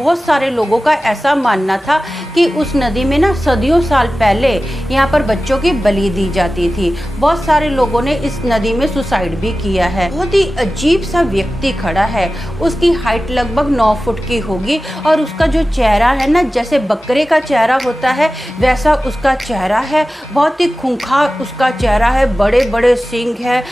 बहुत सारे लोगों का ऐसा मानना था कि उस नदी में ना सदियों साल पहले यहाँ पर बच्चों की बलि दी जाती थी। बहुत सारे लोगों ने इस नदी में सुसाइड भी किया है। बहुत ही अजीब सा व्यक्ति खड़ा है। उसकी हाइट लगभग नौ फुट की होगी और उसका जो चेहरा है ना, जैसे बकरे का चेहरा होता है, वैसा उसका चेहरा है। बहुत ही खूंखार उसका चेहरा है। बड़े बड़े सिंग है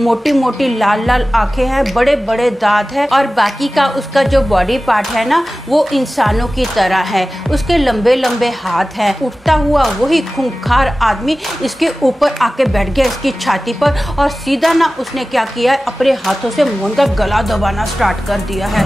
मोटी मोटी लाल लाल आँखें हैं बड़े बड़े दांत है और बाकी का उसका जो बॉडी पार्ट है ना, वो इंसानों की तरह है। उसके लंबे लंबे हाथ हैं। उठता हुआ वही खूंखार आदमी इसके ऊपर आके बैठ गया इसकी छाती पर और सीधा ना उसने क्या किया है अपने हाथों से मोहन का गला दबाना स्टार्ट कर दिया है।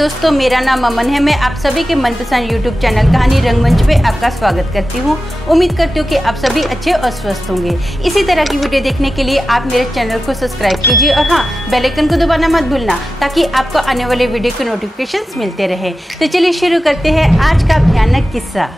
दोस्तों, मेरा नाम अमन है। मैं आप सभी के मनपसंद यूट्यूब चैनल कहानी रंगमंच पे आपका स्वागत करती हूँ। उम्मीद करती हूँ कि आप सभी अच्छे और स्वस्थ होंगे। इसी तरह की वीडियो देखने के लिए आप मेरे चैनल को सब्सक्राइब कीजिए और हाँ बेलाइकन को दबाना मत भूलना, ताकि आपको आने वाले वीडियो के नोटिफिकेशन मिलते रहे। तो चलिए शुरू करते हैं आज का भयानक किस्सा।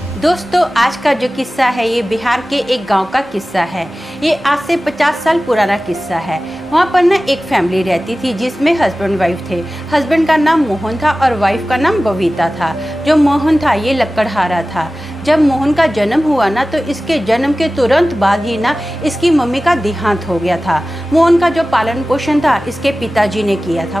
दोस्तों, आज का जो किस्सा है, ये बिहार के एक गाँव का किस्सा है। ये आज से 50 साल पुराना किस्सा है। वहाँ पर ना एक फैमिली रहती थी, जिसमें हस्बैंड वाइफ थे। हस्बैंड का नाम मोहन था और वाइफ का नाम बबीता था। जो मोहन था, ये लकड़हारा था। जब मोहन का जन्म हुआ ना तो इसके जन्म के तुरंत बाद ही ना, इसकी मम्मी का देहांत हो गया था। मोहन का जो पालन पोषण था, इसके पिताजी ने किया था।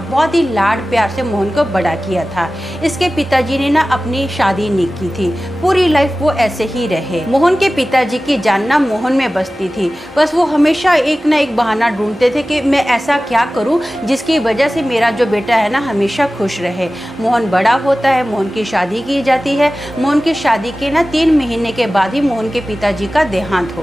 बहुत ही लाड प्यार से मोहन को बड़ा किया था। इसके पिताजी ने ना, अपनी शादी नहीं की थी। पूरी लाइफ वो ऐसे ही रहे। मोहन के पिताजी की जान ना, मोहन में बसती थी। बस वो हमेशा एक ना एक बहाना ढूंढते थे कि मैं ऐसा क्या करूँ, जिसकी वजह से मेरा जो बेटा है ना, हमेशा खुश रहे। मोहन बड़ा होता है, मोहन की शादी की जाती है। मोहन की शादी के ना तीन महीने के बाद ही मोहन के पिताजी का देहांत हो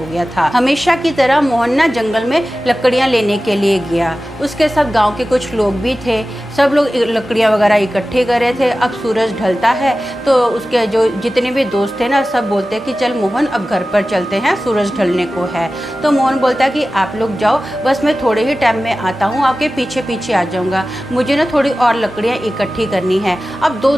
गया था। हमेशा की तरह मोहन ना जंगल में लकड़ियाँ लेने के लिए गया। उसके साथ गाँव के कुछ लोग भी थे। सब लोग लकड़ियाँ वगैरह इकट्ठे कर रहे थे। अब सूरज ढलता है तो उसके जो जितने भी दोस्त थे ना, सब बोलते कि चल मोहन, अब घर पर चलते हैं, सूरज ढलने को है। तो मोहन बोलता है कि आप लोग जाओ, बस मैं थोड़े ही टाइम में आता हूँ, आपके पीछे पीछे आ जाऊँगा। मुझे ना थोड़ी और लकड़ियाँ इकट्ठी करनी है। अब दो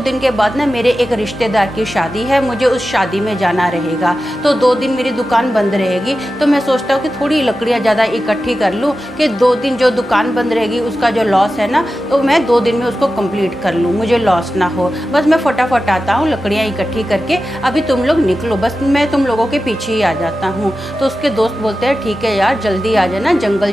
दिन के बाद ना मेरे एक रिश्तेदार की शादी है। मुझे उस शादी में जाना रहेगा। तो दो दिन मेरी दुकान बंद रहेगी। तो मैं सोचता हूँ कि थोड़ी लकड़ियाँ ज़्यादा इकट्ठी कर लूँ कि दो दिन जो दुकान बंद रहेगी, उसका जो लॉस है ना तो मैं दो दिन में उसको कंप्लीट कर लूँ। मुझे लॉस ना हो। बस मैं फटाफट आता हूँ, लकड़ियाँ इकट्ठी करके, अभी तुम लोग निकलो। बस मैं तुम लोगों के पीछे ही आ जाता हूँ। तो उसके दोस्त बोलते हैं, ठीक है यार, जल्दी आ जाना। जंगल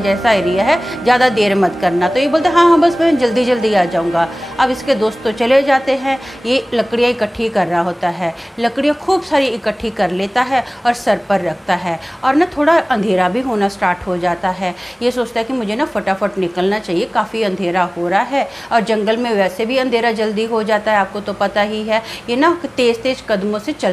जैसा एरिया है, ज़्यादा देर मत करना। तो ये बोलते हाँ हाँ बस मैं जल्दी जल्दी आ जाऊँगा। अब इसके दोस्त तो चले जाते हैं। ये लकड़ियाँ इकट्ठी कर रहा होता है। लकड़ियाँ खूब सारी इकट्ठी कर लेता है और सर पर रखता है और ना थोड़ा अंधेरा भी होना स्टार्ट हो जाता है। ये सोचता है कि मुझे ना फटाफट निकलना चाहिए, काफ़ी अंधेरा हो रहा है और जंगल में वैसे भी अंधेरा जल्दी हो जाता है, आपको तो पता ही है। ये ना तेज़ तेज़ कदमों से चल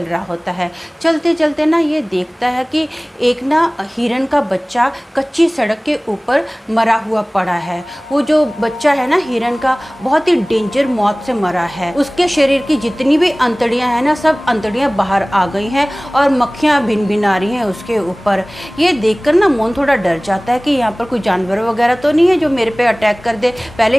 रहा होता है। चलते चलते ना ये देखता है कि एक ना हिरन का बच्चा कच्ची सड़क के ऊपर मरा हुआ पड़ा है। वो जो बच्चा है ना हिरन का, बहुत ही डेंजर मौत से मरा है। उसके शरीर की जितनी भी अंतड़ियाँ हैं ना, सब अंतड़ियाँ बाहर आ गई हैं और मक्खियाँ भिन भिन आ रही हैं उसके ऊपर। ये देखकर ना मोन थोड़ा डर जाता है कि यहाँ पर कोई जानवर वगैरह तो नहीं है जो मेरे पे अटैक कर दे। पहले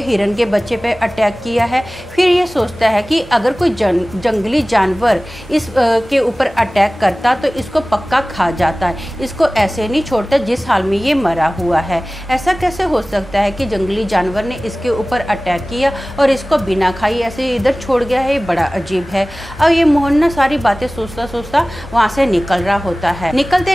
हिरन के बच्चे पे अटैक किया है फिर ये सोचता है कि अगर कोई जन, जंगली जानवर इस आ, के ऊपर अटैक करता तो इसको पक्का खा जाता है। इसको ऐसे नहीं छोड़ता जिस हाल में ये मरा हुआ है। ऐसा कैसे हो सकता है कि जंगली जानवर ने इसके ऊपर अटैक किया और इसको बिना खाई ऐसे इधर छोड़ गया है? ये बड़ा अजीब है। अब ये मोहन ना सारी बातें सोचता सोचता वहाँ से निकल रहा होता है। निकलते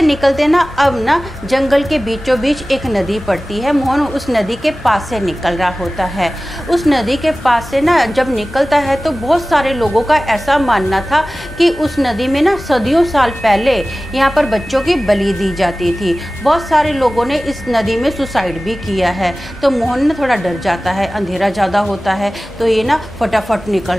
निकलते ना, अब ना जंगल के बीचों बीच एक नदी पड़ती है। मोहन उस नदी के पास से निकल रहा होता है। उस नदी के पास से ना जब निकलता है तो बहुत सारे लोगों का ऐसा मानना था कि उस नदी में ना सदियों साल पहले यहाँ पर बच्चों की बलि दी जाती थी। बहुत सारे लोगों ने इस नदी में सुसाइड भी किया है। तो मोहन ना थोड़ा डर जाता है, अंधेरा ज़्यादा होता है तो ये ना फटाफट निकल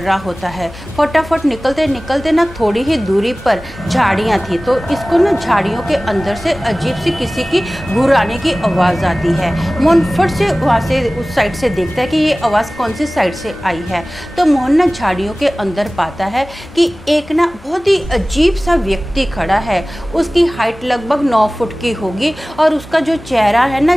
रहा होता है। फटाफट निकलते निकलते ना थोड़ी ही दूरी पर झाड़ियाँ थी। तो इसको ना झाड़ियों के अंदर से अजीब सी किसी की घुराने की आवाज़ आती है। मोहन फट से वहाँ से उस साइड से देखता है कि ये आवाज़ कौन सी साइड से आई है। तो मोहन ना झाड़ियों के अंदर पाता है कि एक ना बहुत ही अजीब सा व्यक्ति खड़ा है। उसकी हाइट लगभग नौ फुट की होगी और उसका जो चेहरा है ना,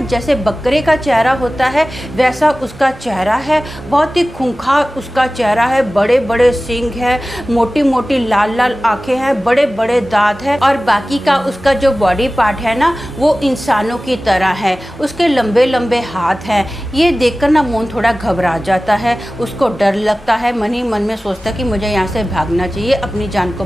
जैसे बकरे का चेहरा होता है, वैसा उसका चेहरा है। बहुत ही खूंखार उसका चेहरा है। बड़े बड़े सिंग है मोटी मोटी लाल लाल आँखें हैं। बड़े बड़े दांत है और बाकी का उसका जो बॉडी पार्ट है ना, वो इंसानों की तरह है। उसके लंबे लंबे हाथ हैं। ये देखकर ना मोहन थोड़ा घबरा जाता है, उसको डर लगता है। मन ही मन में सोचता कि मुझे यहाँ से भागना चाहिए, अपनी जान को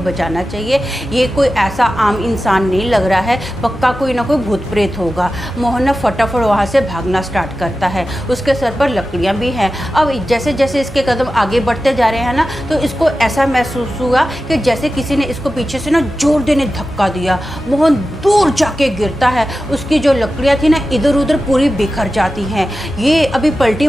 बचाना चाहिए। ये कोई ऐसा आम इंसान नहीं लग रहा है, पक्का कोई ना कोई भूत प्रेत होगा। मोहन ना फटाफट वहाँ से भागना स्टार्ट करता है। उसके सर पर लकड़ियाँ भी हैं। अब जैसे जैसे इसके कदम आगे बढ़ते जा रहे हैं ना तो इसको ऐसा महसूस हुआ कि जैसे किसी ने इसको पीछे से ना ज़ोर देने धक्का दिया। मोहन दूर जाके गिरता है। उसकी जो लकड़ियाँ थी ना इधर उधर पूरी बिखर जाती हैं। ये अभी पलटी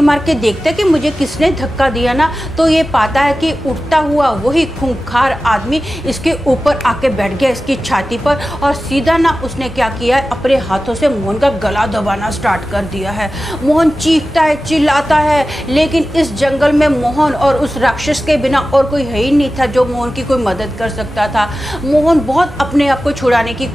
मार के देखते कि मुझे किसने धक्का दिया ना? तो ये पाता है कि उठता हुआ वही खूंखार आदमी इसके ऊपर आके बैठ गया इसकी छाती पर और सीधा ना उसने क्या किया? अपने हाथों से मोहन का गला दबाना स्टार्ट कर दिया है। मोहन चीखता है, चिल्लाता है, लेकिन इस जंगल में मोहन और उस राक्षस के बिना और कोई है ही नहीं था जो मोहन की कोई मदद कर सकता था। मोहन बहुत अपने आप को छुड़ाने की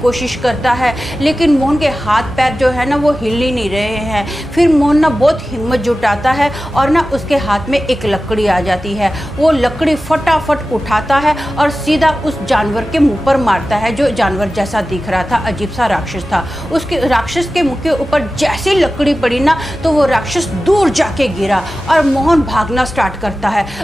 कोशिश करता है, लेकिन मोहन के हाथ पैर जो है ना, वो हिल ही नहीं रहे हैं। फिर मोहन ना बहुत हिम्मत जुटाता है और ना उसके हाथ में एक लकड़ी आ जाती है। वो लकड़ी फटाफट उठाता है और सीधा उस जानवर के मुँह पर मारता है, जो जानवर जैसा दिख रहा था, अजीब सा राक्षस था। उसके, राक्षस के मुँह के ऊपर जैसे लकड़ी पड़ी ना तो वो राक्षस दूर जाके गिरा और मोहन भागना स्टार्ट करता है।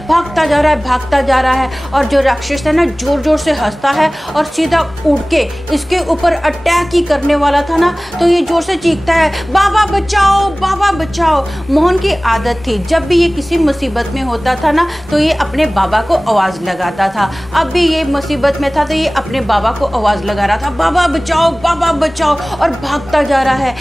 भागता जा रहा है, भागता जा रहा है और जो राक्षस है ना ज़ोर ज़ोर से हंसता है और सीधा उड़ के इसके ऊपर अटैक ही करने वाला था ना तो ये ज़ोर से चीखता है, बाबा बचाओ बाबा बचाओ। मोहन की आदत थी, जब भी ये किसी मुसीबत में होता था ना तो ये अपने बाबा को आवाज़ लगाता था। अब भी ये मुसीबत में था तो ये अपने बाबा को आवाज़ लगा रहा था, बाबा बचाओ बाबा बचाओ। और भागता जा रहा है।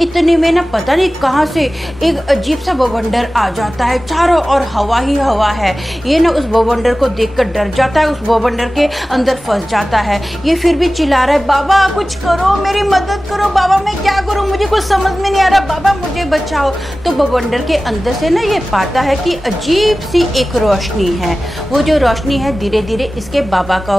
इतने में ना पता नहीं कहाँ से एक अजीब सा बवंडर आ जाता है, चारों और हवा ही हवा है। ये ना उस बवंडर को देखकर डर जाता है, उस बवंडर के अंदर फंस जाता है। ये फिर भी चिल्ला रहा है, बाबा, कुछ करो, मेरी मदद करो, बाबा, मैं क्या करूँ? मुझे कुछ समझ में नहीं आ रहा। बाबा, मुझे बचाओ। तो बवंडर के अंदर से ना ये पाता है कि अजीब सी एक रोशनी है। वो जो रोशनी है धीरे धीरे इसके बाबा का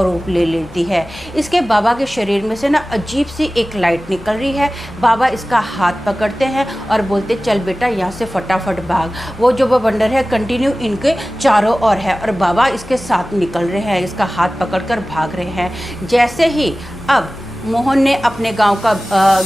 रूप ले लेती है। इसके बाबा के शरीर में से ना अजीब सी एक लाइट निकल रही है। बाबा इसका हाथ पकड़ते हैं और बोलते, चल बेटा, यहाँ से फटाफट भाग। वो जो बवंडर है कंटिन्यू इनके चारों ओर है और बाबा इसके साथ निकल रहे हैं, इसका हाथ पकड़कर भाग रहे हैं। जैसे ही अब मोहन ने अपने गाँव का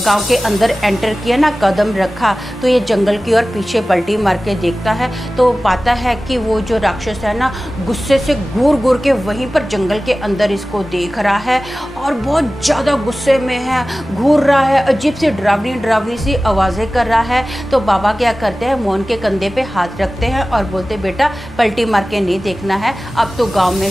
गाँव के अंदर एंटर किया, ना कदम रखा तो ये जंगल की ओर पीछे पलटी मार के देखता है तो पाता है कि वो जो राक्षस है ना, गुस्से से घूर घूर के वहीं पर जंगल के अंदर इसको देख रहा है और बहुत ज़्यादा गुस्से में है, घूर रहा है, अजीब सी डरावनी डरावनी सी आवाज़ें कर रहा है तो बाबा क्या करते हैं, मोहन के कंधे पे हाथ रखते हैं और बोलते, बेटा, पलटी मार के नहीं देखना है, अब तो गाँव में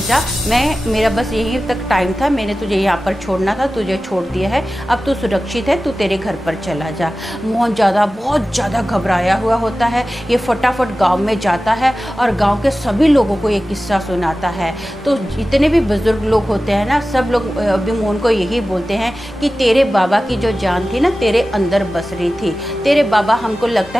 जा, मैं, मेरा बस यहीं तक टाइम था, मैंने तुझे यहाँ पर छोड़ना था, तुझे छोड़ दिया है। अब तू सुरक्षित है, तू तेरे घर पर चला जा। मोहन ज़्यादा, बहुत ज़्यादा घबराया हुआ होता है। ये फटाफट गाँव में जाता है और गाँव के सभी लोगों को ये किस्सा सुनाता है। तो जितने भी बुज़ुर्ग लोग होते हैं ना, सब लोग अभी मोहन को यही बोलते हैं कि तेरे बाबा की जो जान थी ना, तेरे अंदर बस रही थी। तेरे बाबा हमको लगता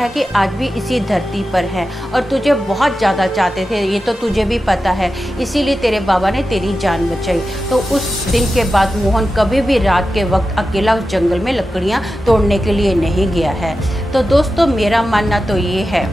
है कि आज भी इसी धरती पर है और तुझे बहुत ज़्यादा चाहते थे, ये तो तुझे भी पता है। इसीलिए तेरे बाबा ने तेरी जान बचाई। तो उस दिन के बाद मोहन कभी भी रात रात के वक्त अकेला उस जंगल में लकड़ियाँ तोड़ने के लिए नहीं गया है। तो दोस्तों, मेरा मानना तो ये है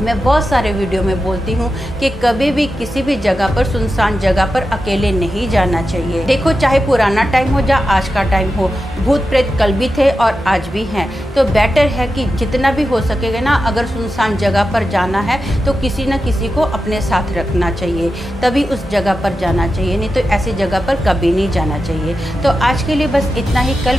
मैं बहुत सारे वीडियो में बोलती हूँ कि कभी भी किसी भी जगह पर, सुनसान जगह पर अकेले नहीं जाना चाहिए। देखो, चाहे पुराना टाइम हो या आज का टाइम हो भूत प्रेत कल भी थे और आज भी हैं। तो बेटर है कि जितना भी हो सकेगा ना, अगर सुनसान जगह पर जाना है तो किसी न किसी को अपने साथ रखना चाहिए। तभी उस जगह पर जाना चाहिए, नहीं तो ऐसी जगह पर कभी नहीं जाना चाहिए। तो आज के लिए बस इतना ही। कल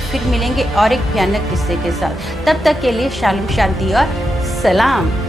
फिर मिलेंगे और एक भयानक किस्से के साथ। तब तक के लिए शालम शांति और सलाम।